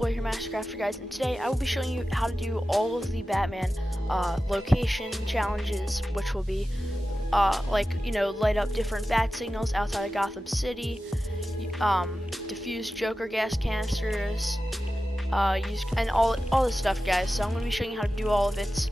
boy here, Mastercrafter guys, and today I will be showing you how to do all of the Batman uh, location challenges, which will be uh, like you know light up different bat signals outside of Gotham City, um, defuse Joker gas canisters, uh, use and all all this stuff, guys. So I'm gonna be showing you how to do all of it,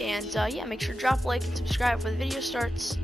and uh, yeah, make sure to drop a like and subscribe before the video starts.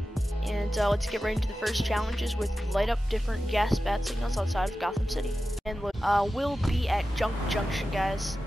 And uh, let's get right into the first challenges with light up different gas bat signals outside of Gotham City. And uh, we'll be at Junk Junction, guys.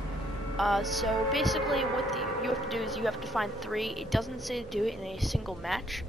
Uh, so basically what the, you have to do is you have to find three. It doesn't say to do it in a single match,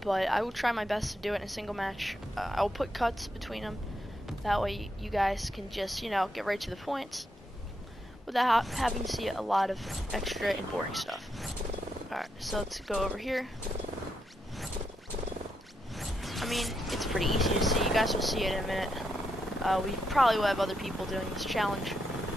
but I will try my best to do it in a single match. Uh, I will put cuts between them. That way you guys can just, you know, get right to the points without having to see a lot of extra and boring stuff. Alright, so let's go over here. I mean, it's pretty easy to see. You guys will see it in a minute. Uh, we probably will have other people doing this challenge,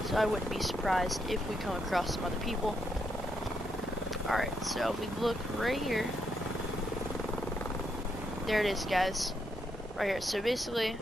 so I wouldn't be surprised if we come across some other people. Alright, so if we look right here, there it is, guys. Right here. So basically,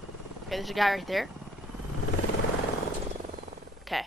okay, there's a guy right there. Okay,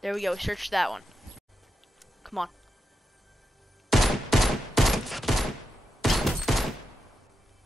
there we go. We searched that one. Come on.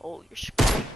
Oh, you're screwed.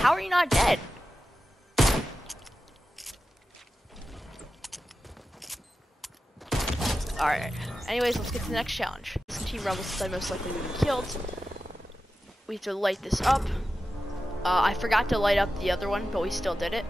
How are you not dead? Alright. Anyways, let's get to the next challenge. Some Team Rebels I most likely will be killed. We have to light this up. Uh, I forgot to light up the other one, but we still did it.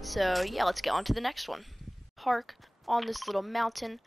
So yeah, let's get on to the next one. Park on this little mountain.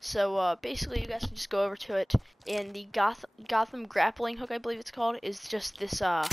So uh, basically, you guys can just go over to it. And the Goth Gotham grappling hook, I believe it's called, is just this uh,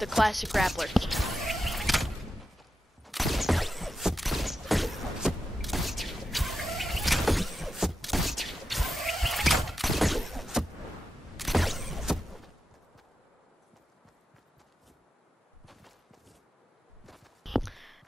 the classic grappler.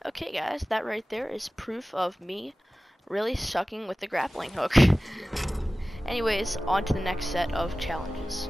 Okay guys, that right there is proof of me really sucking with the grappling hook. Anyways, on to the next set of challenges.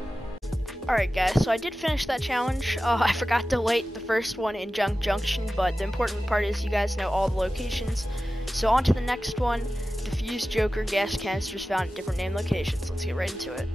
Alright guys, so I did finish that challenge. Uh, I forgot to light the first one in Junk Junction, but the important part is you guys know all the locations. So on to the next one, Diffuse Joker gas canisters found at different name locations. Let's get right into it.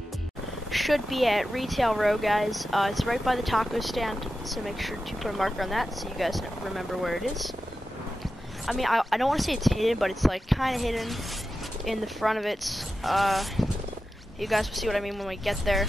Should be at Retail Row, guys. Uh, it's right by the taco stand, so make sure to put a marker on that so you guys remember where it is. I mean, I, I don't want to say it's hidden, but it's like kind of hidden in the front of it. Uh, you guys will see what I mean when we get there.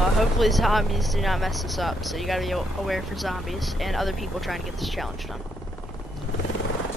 Uh, hopefully zombies do not mess this up, so you gotta be aware for zombies and other people trying to get this challenge done.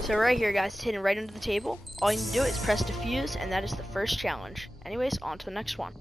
So right here, guys, it's hidden right under the table. All you need to do is press defuse, and that is the first challenge. Anyways, on to the next one.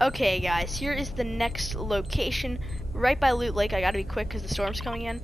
Okay, guys, here is the next location, right by Loot Lake. I gotta be quick because the storm's coming in.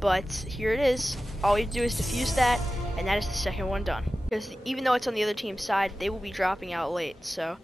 But here it is. All you do is defuse that, and that is the second one done. Because even though it's on the other team's side, they will be dropping out late. So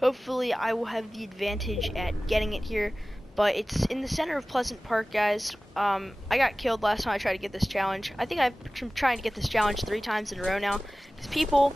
hopefully I will have the advantage at getting it here. But it's in the center of Pleasant Park, guys. Um, I got killed last time I tried to get this challenge. I think i am trying to get this challenge three times in a row now. Because people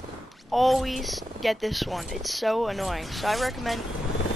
always get this one. It's so annoying. So I recommend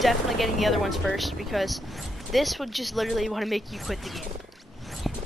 definitely getting the other ones first. Because this would just literally want to make you quit the game.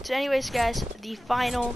So anyways, guys, the final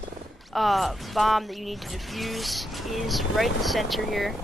uh, bomb that you need to defuse is right in the center here.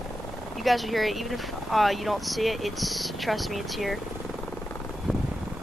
You guys will hear it, even if uh, you don't see it. It's trust me, it's here.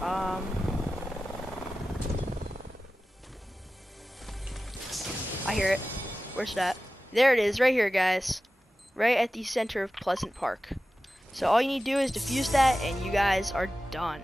Um, I hear it. Where's that? There it is, right here, guys. Right at the center of Pleasant Park. So all you need to do is defuse that, and you guys are done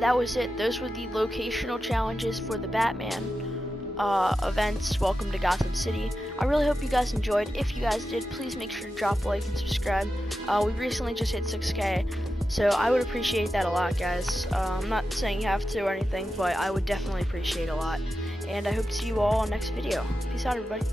that was it. Those were the locational challenges for the Batman uh, events. Welcome to Gotham City. I really hope you guys enjoyed. If you guys did, please make sure to drop a like and subscribe. Uh, we recently just hit 6K, so I would appreciate that a lot, guys. Uh, I'm not saying you have to or anything, but I would definitely appreciate a lot. And I hope to see you all on next video. Peace out, everybody.